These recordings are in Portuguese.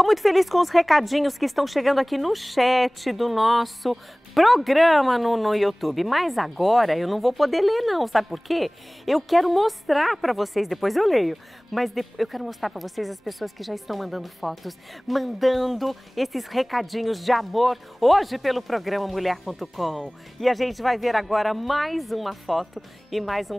Estou muito feliz com os recadinhos que estão chegando aqui no chat do nosso programa no, no YouTube. Mas agora eu não vou poder ler, não, sabe por quê? Eu quero mostrar para vocês, depois eu leio, mas eu quero mostrar para vocês as pessoas que já estão mandando fotos, mandando esses recadinhos de amor hoje pelo programa Mulher.com. E a gente vai ver agora mais uma foto e mais um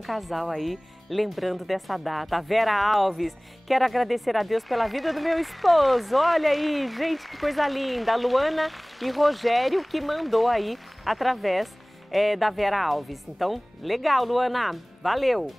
casal aí lembrando dessa data. A Vera Alves, quero agradecer a Deus pela vida do meu esposo. Olha aí, gente, que coisa linda. A Luana e Rogério que mandou aí através é, da Vera Alves. Então, legal, Luana, valeu.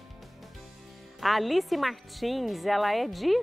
A Alice Martins, ela é de...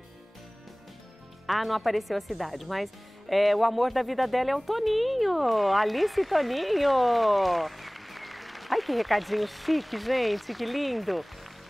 Ah, não apareceu a cidade, mas é, o amor da vida dela é o Toninho. Alice Toninho. Ai, que recadinho chique, gente, que lindo.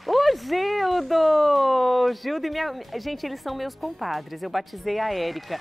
O Gildo! Gildo e minha. Gente, eles são meus compadres. Eu batizei a Érica,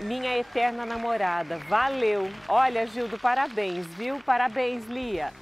minha eterna namorada. Valeu! Olha, Gildo, parabéns, viu? Parabéns, Lia.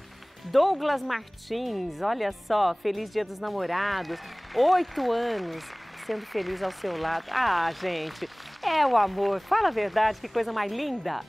Douglas Martins, olha só, feliz dia dos namorados. Oito anos sendo feliz ao seu lado. Ah, gente, é o amor. Fala a verdade, que coisa mais linda.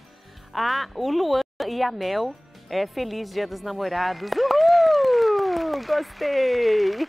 Ah, o Luan e a Mel, é, feliz dia dos namorados. Uhul! Gostei!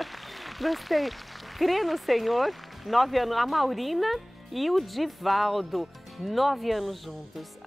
Gostei! Crê no Senhor, nove anos. A Maurina e o Divaldo, nove anos juntos.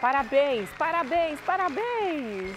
Parabéns, parabéns, parabéns!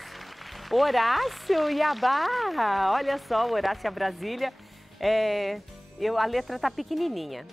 Horácio e a Barra, olha só, Horácio e a Brasília. É, eu, a letra tá pequenininha.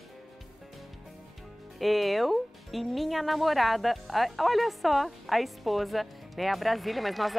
Eu e minha namorada, olha só, a esposa, né, a Brasília, mas nós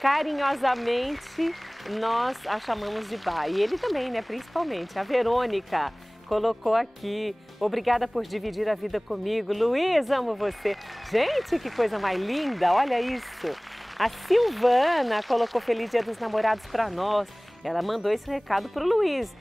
carinhosamente nós a chamamos de Bá. E ele também, né, principalmente. A Verônica colocou aqui. Obrigada por dividir a vida comigo. Luiz, amo você. Gente, que coisa mais linda, olha isso. A Silvana colocou Feliz Dia dos Namorados para nós. Ela mandou esse recado para o Luiz.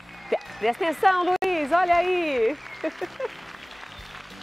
Presta atenção, Luiz, olha aí.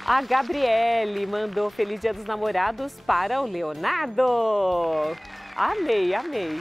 A Gabriele mandou Feliz Dia dos Namorados para o Leonardo. Amei, amei.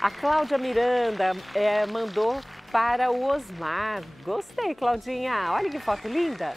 A Cláudia Miranda é, mandou para o Osmar. Gostei, Claudinha. Olha que foto linda.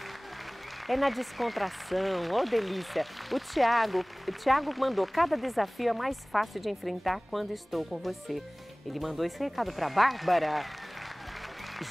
É na descontração, oh delícia. O Tiago, o Tiago mandou, cada desafio é mais fácil de enfrentar quando estou com você. Ele mandou esse recado para Bárbara.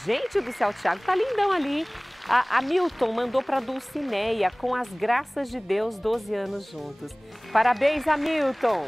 Gente do céu, Tiago tá lindão ali. A, a Milton mandou para Dulcineia, com as graças de Deus, 12 anos juntos. Parabéns, Hamilton!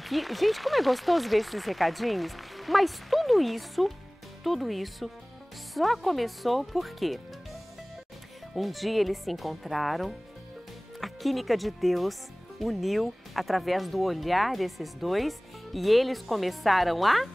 Que, gente, como é gostoso ver esses recadinhos. Mas tudo isso, tudo isso só começou porque um dia eles se encontraram, a química de Deus uniu através do olhar esses dois e eles começaram a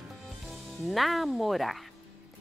namorar.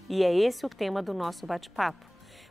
E é esse o tema do nosso bate-papo.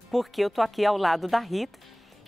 Porque eu tô aqui ao lado da Rita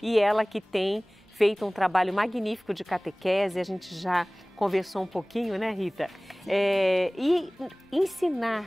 e ela que tem feito um trabalho magnífico de catequese, a gente já conversou um pouquinho, né, Rita? É, e ensinar,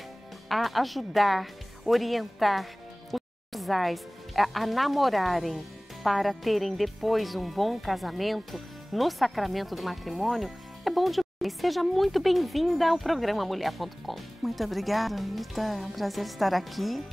a ajudar, orientar os casais a, a namorarem para terem depois um bom casamento no sacramento do matrimônio é bom demais. Seja muito bem-vinda ao programa Mulher.com. Muito obrigada, Rita. É um prazer estar aqui.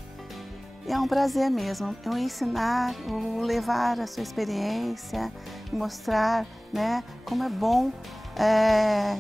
E é um prazer mesmo eu ensinar, eu levar a sua experiência, mostrar né, como é bom é,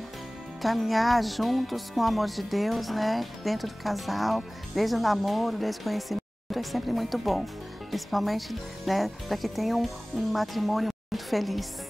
caminhar juntos com o amor de Deus, né, dentro do casal, desde o namoro, desde o conhecimento, é sempre muito bom, principalmente né, para que tenha um, um matrimônio muito feliz.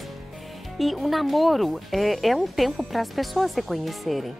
E o namoro é, é um tempo para as pessoas se conhecerem,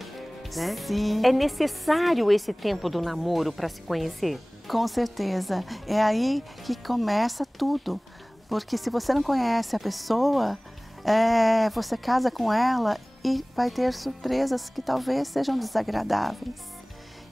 né? Sim. É necessário esse tempo do namoro para se conhecer? Com certeza. É aí que começa tudo. Porque se você não conhece a pessoa, é, você casa com ela e vai ter surpresas que talvez sejam desagradáveis.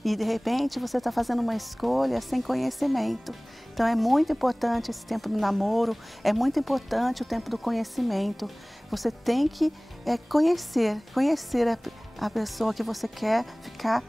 E de repente você está fazendo uma escolha sem conhecimento. Então é muito importante esse tempo do namoro, é muito importante o tempo do conhecimento. Você tem que é, conhecer, conhecer a, a pessoa que você quer ficar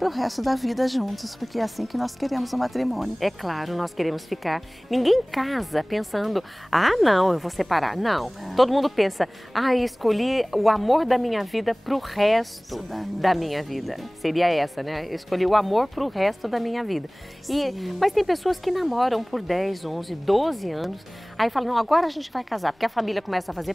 para o resto da vida juntos, porque é assim que nós queremos o matrimônio. É claro, nós queremos ficar. Ninguém casa pensando, ah, não, eu vou separar. Não. É. Todo mundo pensa, ah, escolhi o amor da minha vida para o resto da minha, da minha vida. vida. Seria essa, né? Eu escolhi o amor para o resto da minha vida. E, mas tem pessoas que namoram por 10, 11, 12 anos, aí falam, não, agora a gente vai casar, porque a família começa a fazer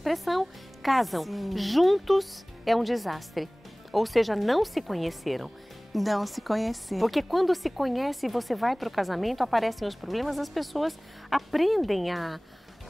pressão, casam Sim. juntos, é um desastre. Ou seja, não se conheceram. Não se conhecer. Porque quando se conhece e você vai para o casamento, aparecem os problemas, as pessoas aprendem a,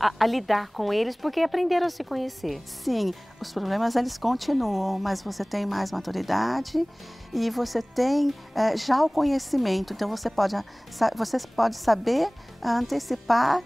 a, a, lidar com eles porque aprenderam a se conhecer. Sim, os problemas eles continuam, mas você tem mais maturidade e você tem é, já o conhecimento. Então você pode, você pode saber antecipar,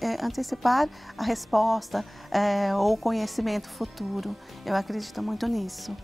é, antecipar a resposta é, ou o conhecimento futuro. Eu acredito muito nisso.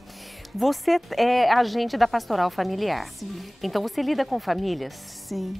Você é agente da pastoral familiar. Sim. Então você lida com famílias? Sim.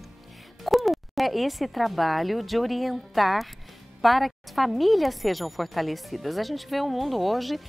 Como é esse trabalho de orientar para que as famílias sejam fortalecidas? A gente vê o um mundo hoje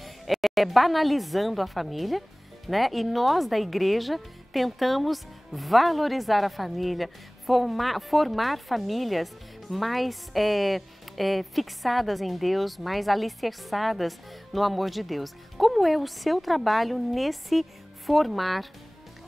é, banalizando a família, né? E nós da igreja tentamos valorizar a família, formar, formar famílias mais é, é, fixadas em Deus, mais alicerçadas no amor de Deus. Como é o seu trabalho nesse formar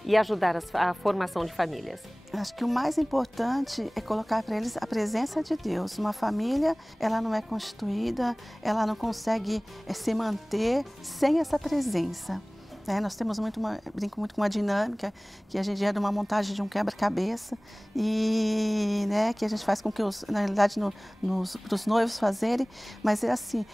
e ajudar a formação de famílias? Acho que o mais importante é colocar para eles a presença de Deus. Uma família, ela não é constituída, ela não consegue é, se manter sem essa presença. É, nós temos muito uma, brinco muito com uma dinâmica que a gente de uma montagem de um quebra-cabeça e né, que a gente faz com que os, na realidade, no, nos, os noivos fazerem, mas é assim,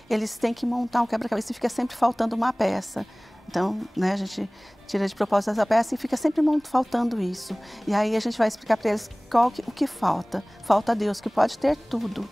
eles têm que montar um quebra-cabeça e fica sempre faltando uma peça. Então, né, a gente tira de propósito essa peça e fica sempre faltando isso. E aí a gente vai explicar para eles qual que, o que falta. Falta Deus, que pode ter tudo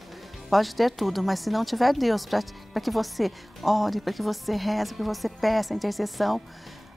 pode ter tudo, mas se não tiver Deus para que você ore, para que você reze, para que você peça intercessão,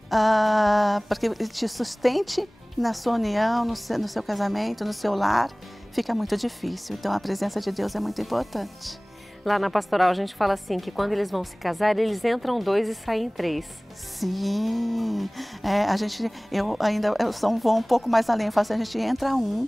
uh, para que Ele te sustente na sua união, no seu, no seu casamento, no seu lar, fica muito difícil. Então a presença de Deus é muito importante. Lá na pastoral a gente fala assim que quando eles vão se casar, eles entram dois e saem três. Sim, é, a gente, eu ainda eu só vou um pouco mais além, eu falo assim, a gente entra um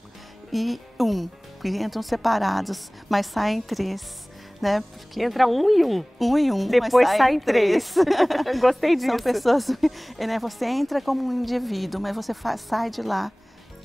e um entram separados, mas saem três. Né? Porque Entra um e um. Um e um. Depois saem, saem três. três. Gostei disso. São pessoas. Né, você entra como um indivíduo, mas você sai de lá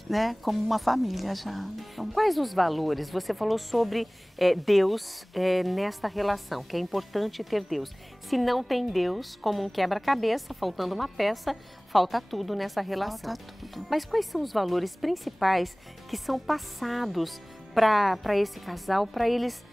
né, como uma família já. Então... Quais os valores? Você falou sobre é, Deus é, nesta relação, que é importante ter Deus. Se não tem Deus, como um quebra-cabeça, faltando uma peça, falta tudo nessa relação. Falta tudo. Mas quais são os valores principais que são passados para esse casal, para eles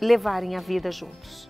levarem a vida juntos?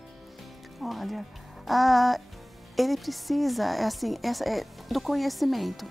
Olha, ah, ele precisa, é assim, essa, é, do conhecimento.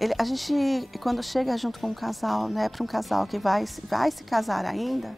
Ele, a gente, quando chega junto com um casal, né, para um casal que vai, vai se casar ainda,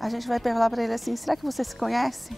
a gente vai perguntar para ele assim, será que você se conhece?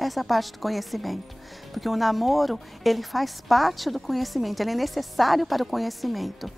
Essa parte do conhecimento. Porque o namoro, ele faz parte do conhecimento, ele é necessário para o conhecimento.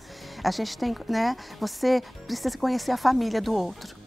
A gente tem, né, você precisa conhecer a família do outro.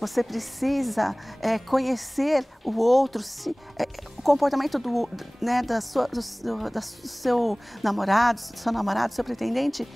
Você precisa é, conhecer o outro, se, é, o comportamento do, né, da sua, do, do, seu namorado, do seu namorado, do seu pretendente,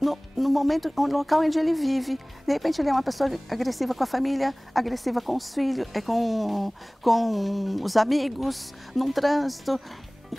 no, no, momento, no local onde ele vive. De repente ele é uma pessoa agressiva com a família, agressiva com os filhos, é, com, com os amigos, num trânsito,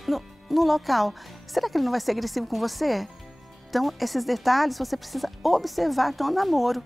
no, no local. Será que ele não vai ser agressivo com você? Então, esses detalhes você precisa observar no namoro.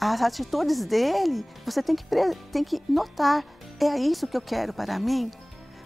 As atitudes dele, você tem que, tem que notar. É isso que eu quero para mim?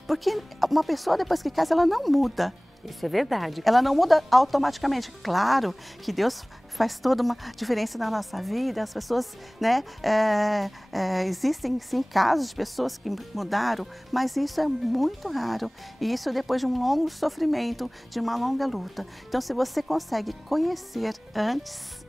Porque uma pessoa, depois que casa, ela não muda. Isso é verdade. Ela não muda automaticamente. Claro que Deus faz toda uma diferença na nossa vida. As pessoas, né? É, é, existem sim casos de pessoas que mudaram, mas isso é muito raro. E isso depois de um longo sofrimento, de uma longa luta. Então, se você consegue conhecer antes,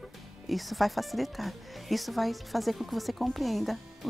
isso vai facilitar. Isso vai fazer com que você compreenda o,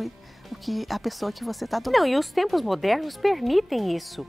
o que a pessoa que você está do Não, e os tempos modernos permitem isso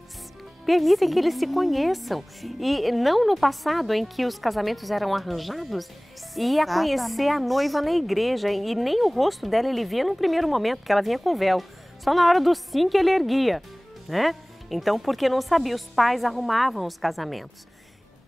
permitem sim, que eles se conheçam. Sim. E não no passado, em que os casamentos eram arranjados, ia Exatamente. conhecer a noiva na igreja e nem o rosto dela ele via no primeiro momento, porque ela vinha com véu. Só na hora do sim que ele erguia, né? Então, porque não sabia, os pais arrumavam os casamentos.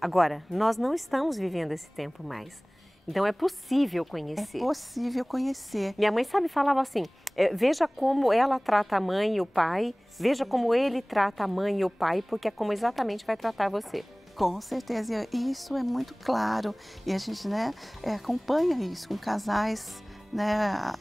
Agora, nós não estamos vivendo esse tempo mais. Então é possível conhecer. É possível conhecer. Minha mãe sabe falava assim: é, veja como ela trata a mãe e o pai, Sim. veja como ele trata a mãe e o pai, porque é como exatamente vai tratar você. Com certeza, e isso é muito claro e a gente né, é, acompanha isso com casais né,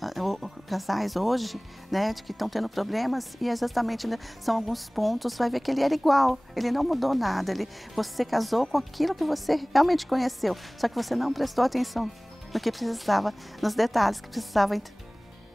casais hoje, né, de que estão tendo problemas e exatamente né, são alguns pontos, vai ver que ele era igual, ele não mudou nada, ele, você casou com aquilo que você realmente conheceu, só que você não prestou atenção no que precisava, nos detalhes que precisava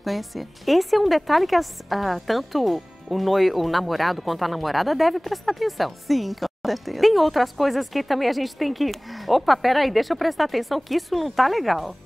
conhecer. Esse é um detalhe que as, uh, tanto o, noi, o namorado quanto a namorada deve prestar atenção. Sim, com certeza. Tem outras coisas que também a gente tem que, opa, peraí, deixa eu prestar atenção que isso não está legal.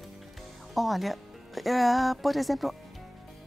Olha, é, por exemplo,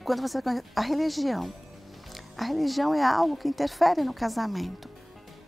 quando você a religião. A religião é algo que interfere no casamento.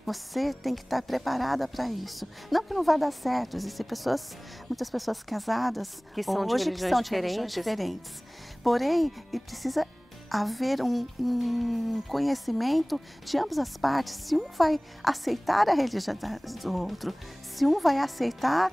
Você tem que estar preparada para isso. Não que não vá dar certo, existem pessoas, muitas pessoas casadas que hoje que são de diferentes. religiões diferentes. Porém, precisa haver um, um, conhecimento de ambas as partes. Se um vai aceitar a religião do outro, se um vai aceitar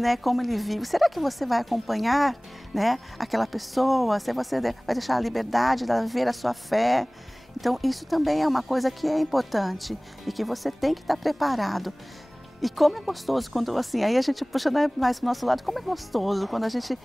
né, como ele vive, será que você vai acompanhar né, aquela pessoa? Se você vai deixar a liberdade de ver a sua fé? Então, isso também é uma coisa que é importante e que você tem que estar preparado. E como é gostoso quando, assim, aí a gente puxa né, mais para o nosso lado, como é gostoso quando a gente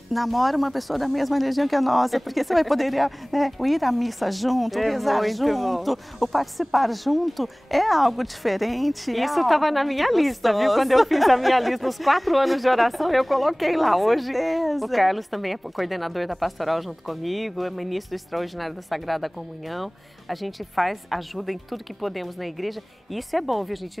namora uma pessoa da mesma religião que a nossa, porque você vai poder né, ir à missa junto, é rezar junto, o participar junto é algo diferente. É Isso estava é na minha gostoso. lista, viu? Quando eu fiz a minha lista, nos quatro anos de oração, eu coloquei lá. Hoje, o Carlos também é coordenador da pastoral junto comigo, é ministro extraordinário da Sagrada Comunhão. A gente faz ajuda em tudo que podemos na igreja. E isso é bom, viu, gente?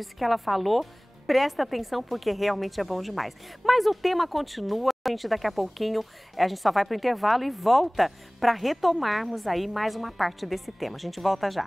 Isso que ela falou presta atenção porque realmente é bom demais. Mas o tema continua, gente daqui a pouquinho, a gente só vai para o intervalo e volta para retomarmos aí mais uma parte desse tema. A gente volta já.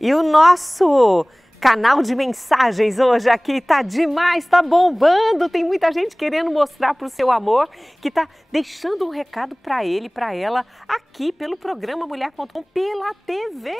E o nosso canal de mensagens hoje aqui tá demais, tá bombando. Tem muita gente querendo mostrar para o seu amor que tá deixando um recado para ele, para ela aqui pelo programa Mulher.com pela TV.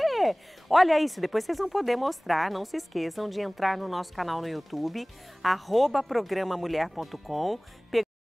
Olha isso, depois vocês vão poder mostrar. Não se esqueçam de entrar no nosso canal no YouTube, arroba programamulher.com,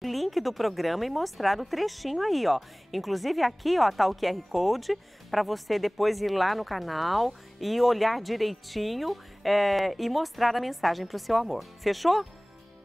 o link do programa e mostrar o trechinho aí, ó. Inclusive aqui, ó, tá o QR Code para você depois ir lá no canal e olhar direitinho é, e mostrar a mensagem para o seu amor. Fechou?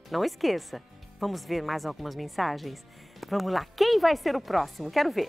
Não esqueça. Vamos ver mais algumas mensagens? Vamos lá. Quem vai ser o próximo? Quero ver.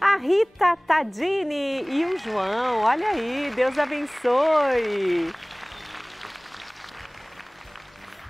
A Rita Tadini e o João. Olha aí, Deus abençoe.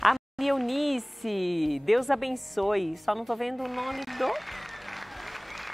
A Maria Eunice, Deus abençoe. Só não estou vendo o nome do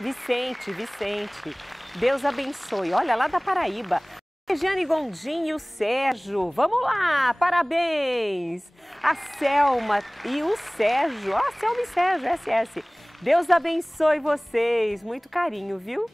Vicente, Vicente. Deus abençoe. Olha, lá da Paraíba. Regiane Gondim e o Sérgio, vamos lá, parabéns! A Selma e o Sérgio, ó, Selma e Sérgio, SS. Deus abençoe vocês, muito carinho, viu?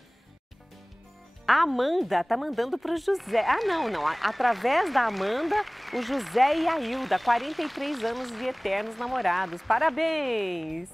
A Amanda tá mandando para o José. Ah, não, não. Através da Amanda, o José e a Hilda, 43 anos de eternos namorados. Parabéns!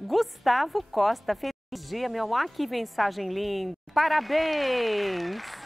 Gustavo Costa, feliz dia, meu amor. Ah, que mensagem linda. Parabéns!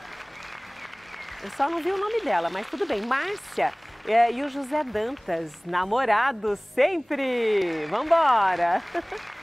Eu só não vi o nome dela, mas tudo bem. Márcia é, e o José Dantas, namorados sempre. Vambora!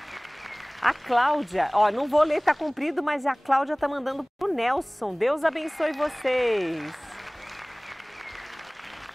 A Cláudia, ó, não vou ler, tá cumprido, mas a Cláudia tá mandando pro Nelson. Deus abençoe vocês.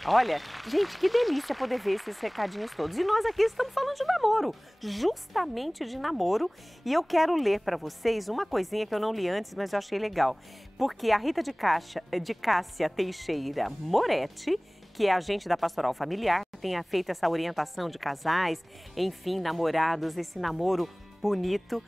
Olha, gente, que delícia poder ver esses recadinhos todos. E nós aqui estamos falando de namoro, justamente de namoro. E eu quero ler para vocês uma coisinha que eu não li antes, mas eu achei legal. Porque a Rita de, Caixa, de Cássia Teixeira Moretti, que é agente da Pastoral Familiar, tenha feito essa orientação de casais, enfim, namorados, esse namoro bonito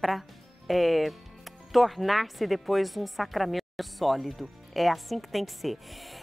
para é, tornar-se depois um sacramento sólido. É assim que tem que ser.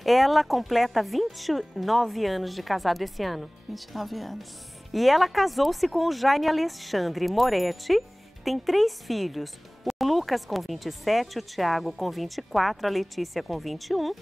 Ela completa 29 anos de casado esse ano. 29 anos. E ela casou-se com o Jaime Alexandre Moretti, tem três filhos. O Lucas com 27, o Tiago com 24, a Letícia com 21.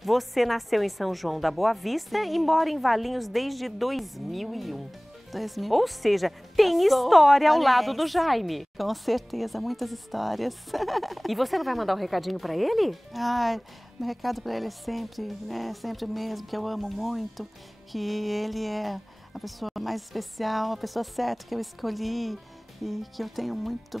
Você nasceu em São João da Boa Vista Sim. e mora em Valinhos desde 2001. 2000. Ou seja, tem história ao lado do Jaime. Com certeza, muitas histórias. E você não vai mandar um recadinho para ele? Ai, meu recado para ele é sempre, né, sempre mesmo, que eu amo muito, que ele é a pessoa mais especial, a pessoa certa que eu escolhi e que eu tenho muito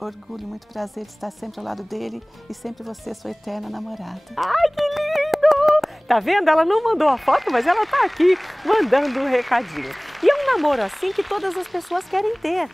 orgulho, muito prazer de estar sempre ao lado dele e sempre você, sua eterna namorada. Ai, que lindo! Tá vendo? Ela não mandou a foto, mas ela tá aqui mandando um recadinho. E namoro assim que todas as pessoas querem ter.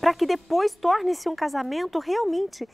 Para que depois torne-se um casamento realmente,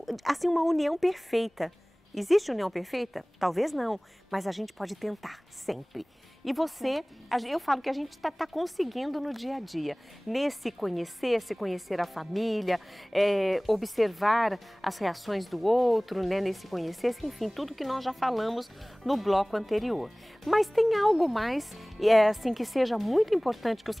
assim, uma união perfeita. Existe união perfeita? Talvez não, mas a gente pode tentar sempre. E você, eu falo que a gente está tá conseguindo no dia a dia, nesse conhecer, se conhecer a família, é, observar as reações do outro, né, nesse conhecer, enfim, tudo que nós já falamos no bloco anterior. Mas tem algo mais, é, assim, que seja muito importante que os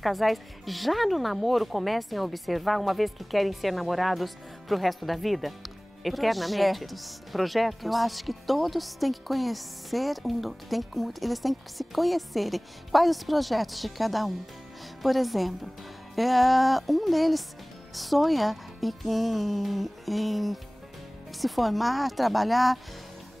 casais já no namoro comecem a observar, uma vez que querem ser namorados para o resto da vida? Eternamente? Projetos. Projetos? Eu acho que todos têm que conhecer, um, tem, eles têm que se conhecerem. Quais os projetos de cada um? Por exemplo, é, um deles sonha em, em, em se formar, trabalhar,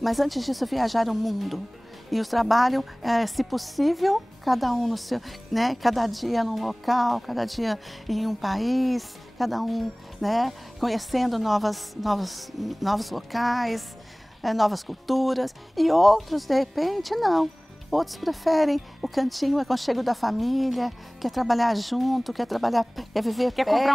mas antes disso viajar o mundo. E o trabalho, é, se possível, cada um no seu, né, cada dia num local, cada dia em um país, cada um né, conhecendo novas, novos, novos locais, é, novas culturas, e outros, de repente, não. Outros preferem o cantinho, o aconchego da família, quer trabalhar junto, quer trabalhar, quer viver Quer perto, comprar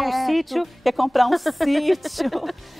um sítio. Quer comprar um sítio.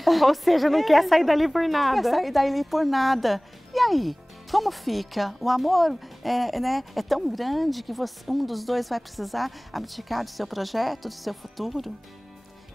Ou seja, não é, quer sair dali por nada. Não quer sair dali por nada. E aí, como fica? O amor é, né, é tão grande que você, um dos dois vai precisar abdicar do seu projeto, do seu futuro?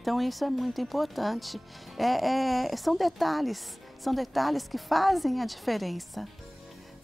Então isso é muito importante. É, é, são detalhes, são detalhes que fazem a diferença.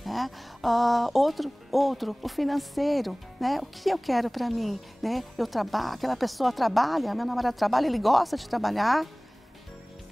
Né? Uh, outro, outro, o financeiro, né? O que eu quero para mim, né? Eu trabalho, aquela pessoa trabalha, meu namorado trabalha, ele gosta de trabalhar,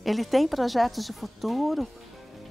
ele tem projetos de futuro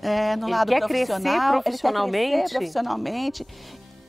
é, no ele lado quer profissional, crescer profissionalmente. ele quer crescer profissionalmente.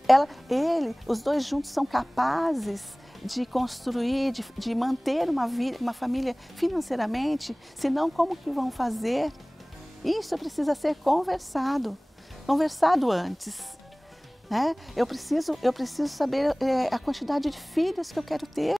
Ela, ele, os dois juntos são capazes de construir, de, de manter uma, vida, uma família financeiramente, senão como que vão fazer? Isso precisa ser conversado, conversado antes. Né? Eu, preciso, eu preciso saber é, a quantidade de filhos que eu quero ter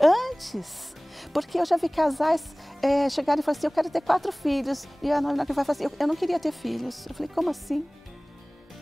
antes. Porque eu já vi casais é, chegarem e falar assim, eu quero ter quatro filhos. E a noiva que vai falar assim, eu, eu não queria ter filhos. Eu falei, como assim?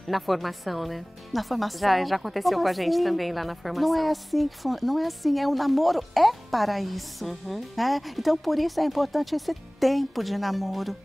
Na formação, né? Na formação. Já, já aconteceu Como com a assim? gente também lá na formação. Não é assim que não é assim, é o namoro é para isso, uhum. né? Então por isso é importante esse tempo de namoro,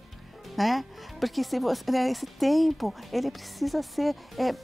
né? Porque se você, né, esse tempo ele precisa ser é,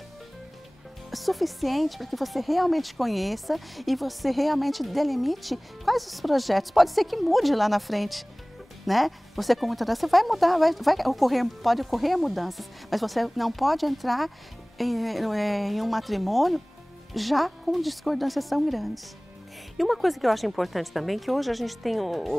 suficiente para que você realmente conheça e você realmente delimite quais os projetos. Pode ser que mude lá na frente, né? Você com muita você vai mudar, vai, vai ocorrer, pode ocorrer mudanças, mas você não pode entrar em, em um matrimônio já com discordâncias tão grandes. E uma coisa que eu acho importante também, que hoje a gente tem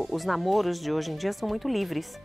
os namoros de hoje em dia são muito livres.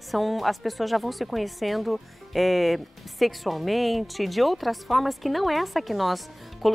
São, as pessoas já vão se conhecendo é, sexualmente, de outras formas que não é essa que nós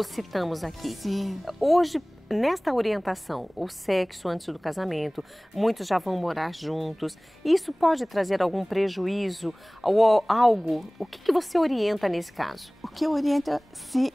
citamos aqui. Sim. Hoje, nesta orientação, o sexo antes do casamento, muitos já vão morar juntos. Isso pode trazer algum prejuízo ou algo? O que, que você orienta nesse caso? O que eu oriento, é, se,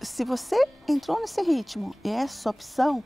se você entrou nesse ritmo e é sua opção,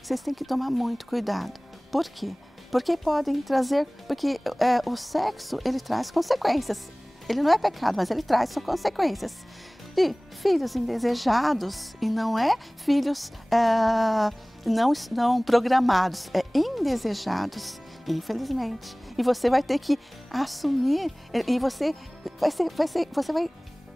vocês têm que tomar muito cuidado. Por quê? Porque podem trazer, porque é, o sexo ele traz consequências. Ele não é pecado, mas ele traz suas consequências de filhos indesejados e não é filhos é, não, não programados, é indesejados, infelizmente. E você vai ter que assumir e você vai ser, vai ser, você vai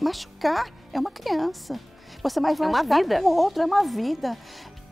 machucar, é uma criança. Você vai é uma vida. o outro, é uma vida.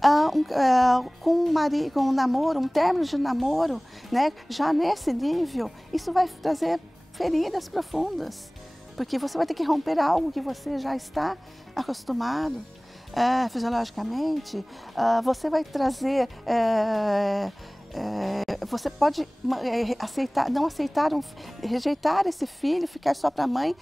Ah, um, ah, com, um marido, com um namoro, um término de namoro, né, já nesse nível, isso vai trazer feridas profundas porque você vai ter que romper algo que você já está acostumado é, fisiologicamente. Uh, você vai trazer, é, é, você pode é, aceitar, não aceitar, um, rejeitar esse filho, ficar só para a mãe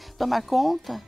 tomar conta.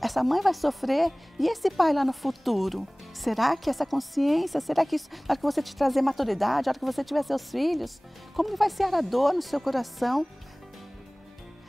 Essa mãe vai sofrer e esse pai lá no futuro, Será que essa consciência, será que isso, na hora que você te trazer maturidade, na hora que você tiver seus filhos, como vai ser a dor no seu coração?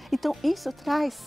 Então isso traz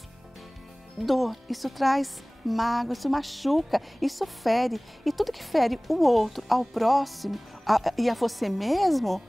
dor, isso traz mágoa, isso machuca, isso fere. E tudo que fere o outro, ao próximo a, e a você mesmo,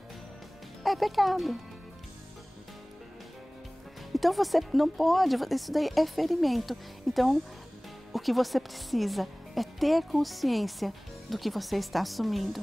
é pecado. Então você não pode, isso daí é ferimento. Então o que você precisa é ter consciência do que você está assumindo.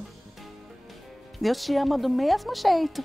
Deus te ama do mesmo jeito,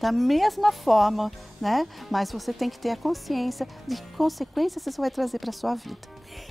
da mesma forma, né? Mas você tem que ter a consciência de que consequências isso vai trazer para sua vida.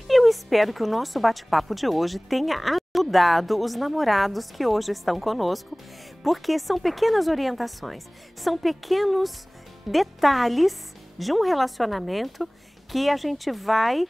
Eu espero que o nosso bate-papo de hoje tenha ajudado os namorados que hoje estão conosco, porque são pequenas orientações, são pequenos detalhes de um relacionamento que a gente vai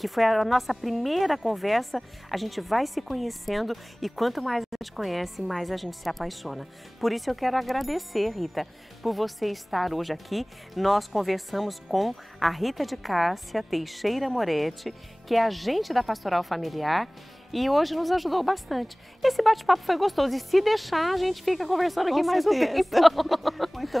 que foi a nossa primeira conversa, a gente vai se conhecendo e quanto mais a gente conhece, mais a gente se apaixona. Por isso eu quero agradecer, Rita, por você estar hoje aqui. Nós conversamos com a Rita de Cássia Teixeira Moretti, que é agente da Pastoral Familiar e hoje nos ajudou bastante. Esse bate-papo foi gostoso e se deixar, a gente fica conversando aqui Com mais certeza. um tempo. Muito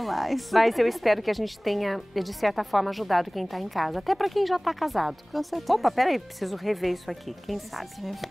mais. Mas eu espero que a gente tenha, de certa forma, ajudado quem está em casa, até para quem já está casado. Com certeza. Opa, peraí, preciso rever isso aqui, quem sabe. Preciso rever.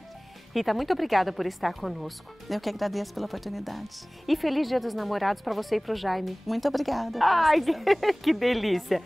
Rita, muito obrigada por estar conosco. Eu que agradeço pela oportunidade. E feliz Dia dos Namorados para você e para o Jaime. Muito obrigada. Ai, que, que delícia!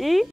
E